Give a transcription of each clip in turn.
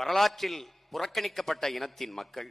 வரலாற்றில் புறக்கணிக்கப்பட்ட இனத்தின் மக்கள்.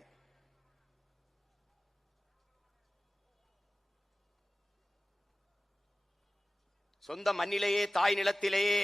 சொந்த மண்ணிலேயே தாய் நிலத்திலேயே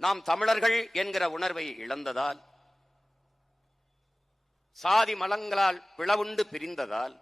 நாம் தமிழர்கள் என்கிற உணர்வை இழந்ததால் சாதி மலங்களால் பிளவுண்டு பிரிந்ததால்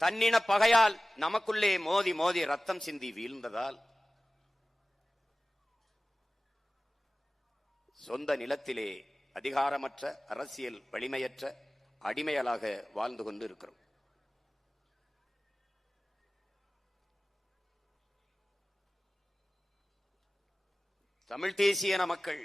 தன்னின பகையால் நமக்குள்ளே மோதி மோதி ரத்தம் சிந்தி வீழ்ந்ததால் சொந்த நிலத்திலே அதிகாரமற்ற அரசியல் வலிமையற்ற அடிமையலாக வாழ்ந்து கொண்டு இருக்கிறோம் தமிழ் தேசியன மக்கள்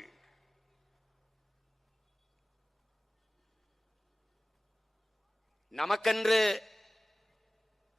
நமக்கென்று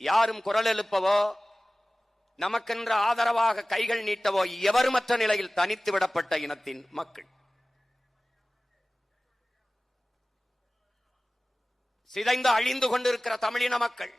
யாரும் குரல் எழுப்பவோ நமக்கென்று ஆதரவாக கைகள் நீட்டவோ எவருமற்ற நிலையில் தனித்து விடப்பட்ட இனத்தின் மக்கள். சிதைந்து அழிந்து கொண்டிருக்கிற தமிழின மக்கள்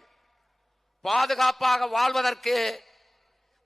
பாதுகாப்பாக வாழ்வதற்கு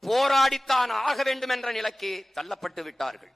போராடித்தான் ஆக வேண்டும் என்ற நிலைக்கு தள்ளப்பட்டு விட்டார்கள்.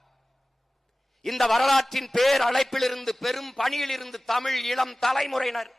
இந்த வரலாற்றின் பேர் அழைப்பிலிருந்து பெரும் பணியில் இருந்து தமிழ் இளம் தலைமுறையினர்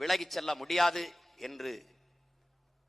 விலகிச் செல்ல முடியாது என்று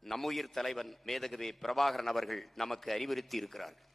நம்முயிர் தலைவன் மேதகவே பிரபாகரன் அவர்கள் நமக்கு அறிவுறுத்தி இருக்கிறார்கள்.